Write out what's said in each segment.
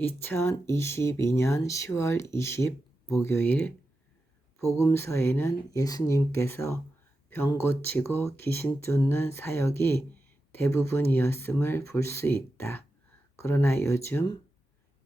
2022년 10월 20 목요일 복음서에는 예수님께서 병 고치고 귀신 쫓는 사역이 대부분이었음을 볼 수 있다. 그러나 요즘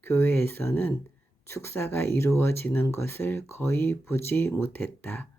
교회에서는 축사가 이루어지는 것을 거의 보지 못했다.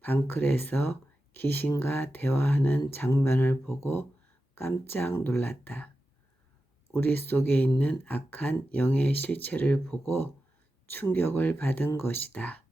방클에서 귀신과 대화하는 장면을 보고 깜짝 놀랐다. 우리 속에 있는 악한 영의 실체를 보고 충격을 받은 것이다.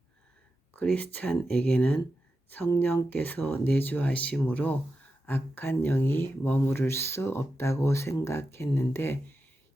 크리스찬에게는 성령께서 내주하심으로 악한 영이 머무를 수 없다고 생각했는데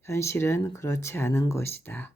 현실은 그렇지 않은 것이다.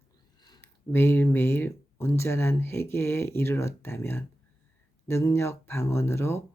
매일매일 온전한 회개에 이르렀다면 능력 방언으로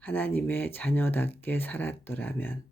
하나님의 자녀답게 살았더라면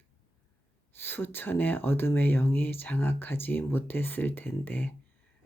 수천의 어둠의 영이 장악하지 못했을 텐데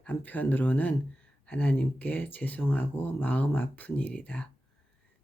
한편으로는 하나님께 죄송하고 마음 아픈 일이다.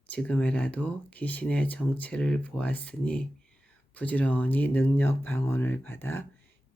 지금에라도 귀신의 정체를 보았으니 부지런히 능력 방언을 받아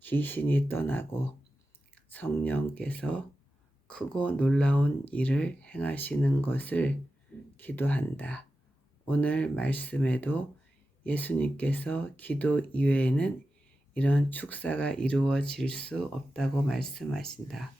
귀신이 떠나고 성령께서 크고 놀라운 일을 행하시는 것을 기도한다. 오늘 말씀에도 예수님께서 기도 이외에는 이런 축사가 이루어질 수 없다고 말씀하신다.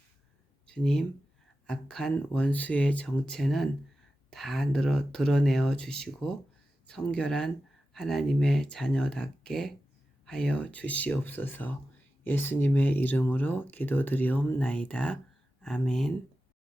주님, 악한 원수의 정체는 다 늘어, 드러내어 주시고 성결한 하나님의 자녀답게 하여 주시옵소서 예수님의 이름으로 기도드리옵나이다. 아멘.